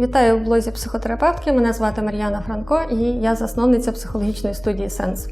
Вітаю в блозі психотерапевтки. Мене звати Мар'яна Франко і я засновниця психологічної студії Сенс.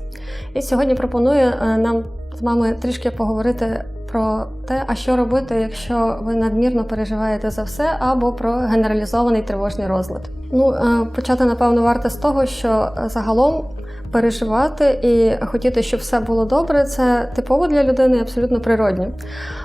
І сьогодні пропоную е, нам з вами трішки поговорити про те, а що робити, якщо ви надмірно переживаєте за все, або про генералізований тривожний розлад. Ну, е, почати напевно варто з того, що е, загалом. Переживати і хотіти, щоб все було добре, це типово для людини абсолютно природньо.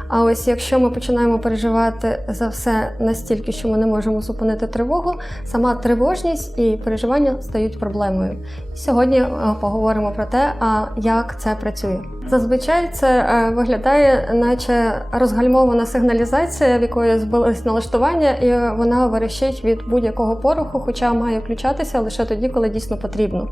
А ось якщо ми починаємо переживати за все настільки, що ми не можемо зупинити тривогу, сама тривожність і переживання стають проблемою. І сьогодні е, поговоримо про те, а як це працює. Зазвичай це е, виглядає, наче розгальмована сигналізація, в якої збилось налаштування, і вона верещить від будь-якого пороху, хоча має включатися лише тоді, коли дійсно потрібно.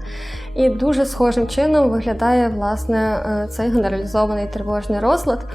І дуже схожим чином виглядає власне е, цей генералізований тривожний розлад,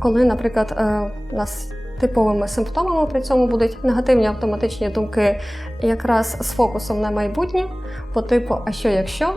коли, наприклад, е, у нас типовими симптомами при цьому будуть негативні автоматичні думки, якраз з фокусом на майбутнє, по типу А що якщо?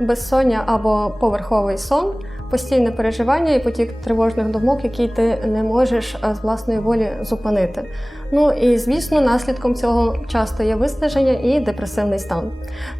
Безсоння або поверховий сон, постійне переживання і потік тривожних думок, який ти не можеш е, з власної волі зупинити. Ну і звісно, наслідком цього часто є виснаження і депресивний стан.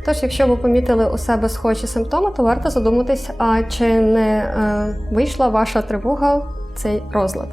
Тож, якщо ви помітили у себе схожі симптоми, то варто задуматись, а чи не е, вийшла ваша тривога цей розлад.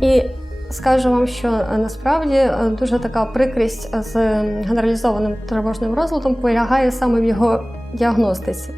І Скажу вам, що е, насправді дуже така прикрість з генералізованим тривожним розладом полягає саме в його діагностиці.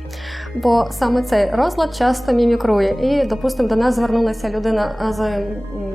Бо саме цей розлад часто мімікрує. І, допустимо, до нас звернулася людина з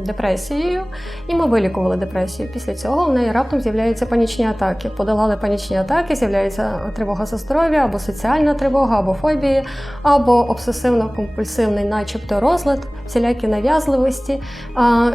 депресією, і ми вилікували депресію. Після цього в неї раптом з'являються панічні атаки. Подолали панічні атаки, з'являється тривога за здоров'я, або соціальна тривога, або фобії, або обсесивно-компульсивний, начебто, розлад, всілякі нав'язливості,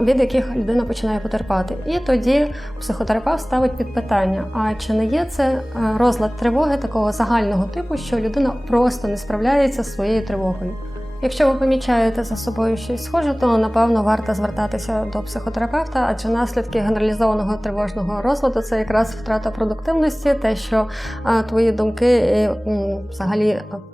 від яких людина починає потерпати. І тоді психотерапевт ставить під питання: а чи не є це е, розлад тривоги такого загального типу, що людина просто не справляється з своєю тривогою? Якщо ви помічаєте за собою щось схоже, то напевно варто звертатися до психотерапевта, адже наслідки генералізованого тривожного розладу це якраз втрата продуктивності, те, що а, твої думки і м, взагалі.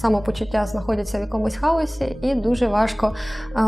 Самопочуття знаходяться в якомусь хаосі, і дуже важко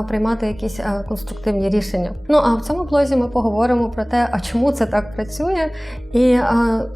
приймати якісь конструктивні рішення. Ну а в цьому блозі ми поговоримо про те, а чому це так працює, і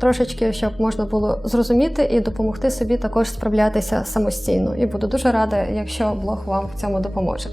трошечки, щоб можна було зрозуміти і допомогти собі також справлятися самостійно. І буду дуже рада, якщо блог вам в цьому допоможе.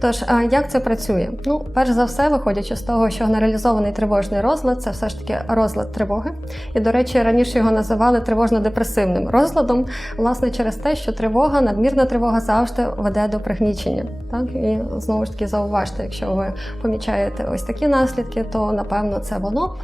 Тож, як це працює? Ну, перш за все, виходячи з того, що генералізований тривожний розлад це все ж таки розлад тривоги. І, до речі, раніше його називали тривожно-депресивним розладом, власне, через те, що тривога, надмірна тривога завжди веде до пригнічення. Так і знову ж таки зауважте, якщо ви помічаєте ось такі наслідки, то напевно це воно.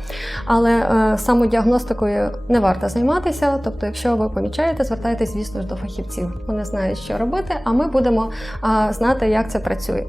Але е, самодіагностикою не варто займатися. Тобто, якщо ви помічаєте, звертайтеся, звісно ж, до фахівців. Вони знають, що робити, а ми будемо е, знати, як це працює.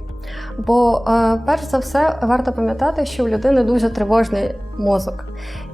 Бо, е, перш за все, варто пам'ятати, що у людини дуже тривожний мозок.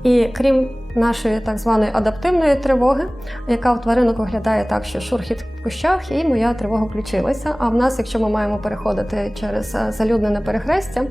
І крім нашої так званої адаптивної тривоги, яка в тваринок виглядає так, що шурхіт кущах, і моя тривога включилася. А в нас, якщо ми маємо переходити через е, залюднене перехрестя,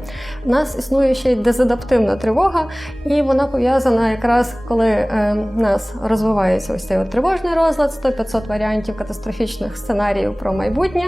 в нас існує ще й дезадаптивна тривога, і вона пов'язана якраз коли е, нас розвивається ось цей от тривожний розлад, 100-500 варіантів катастрофічних сценаріїв про майбутнє.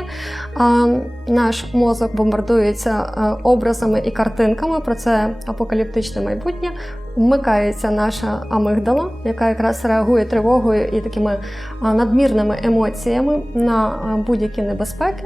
А наш мозок бомбардується е, образами і картинками про це апокаліптичне майбутнє. Вмикається наша амигдала, яка якраз реагує тривогою і такими надмірними емоціями на будь-які небезпеки.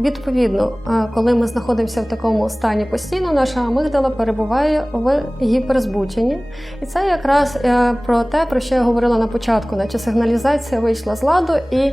Відповідно, коли ми знаходимося в такому стані постійно, наша амигдала перебуває в гіперзбученні. І це якраз е, про те, про що я говорила на початку, наче сигналізація вийшла з ладу і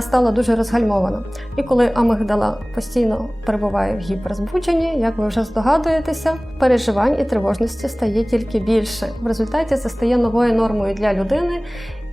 стала дуже розгальмована. І коли амигдала постійно перебуває в гіперзбудженні, як ви вже здогадуєтеся, переживань і тривожності стає тільки більше. В результаті це стає новою нормою для людини.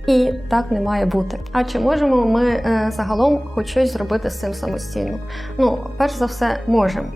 І так не має бути. А чи можемо ми е, загалом хоч щось зробити з цим самостійно? Ну, перш за все, можемо.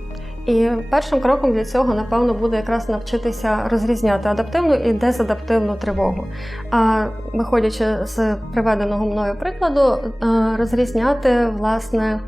І першим кроком для цього, напевно, буде якраз навчитися розрізняти адаптивну і дезадаптивну тривогу. А виходячи з приведеного мною прикладу, е, розрізняти власне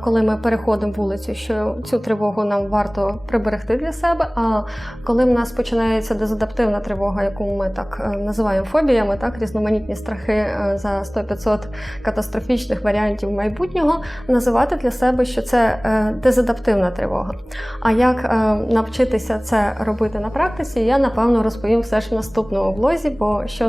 коли ми переходимо вулицю, що цю тривогу нам варто приберегти для себе. А коли в нас починається дезадаптивна тривога, яку ми так е, називаємо фобіями, так різноманітні страхи е, за 100-500 катастрофічних варіантів майбутнього, називати для себе, що це е, дезадаптивна тривога. А як навчитися це робити на практиці, я напевно розповім все ж в наступному блозі, бо що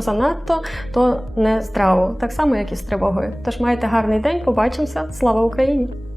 занадто, то не здраво, так само як і з тривогою. Тож майте гарний день, побачимося. Слава Україні! Bye.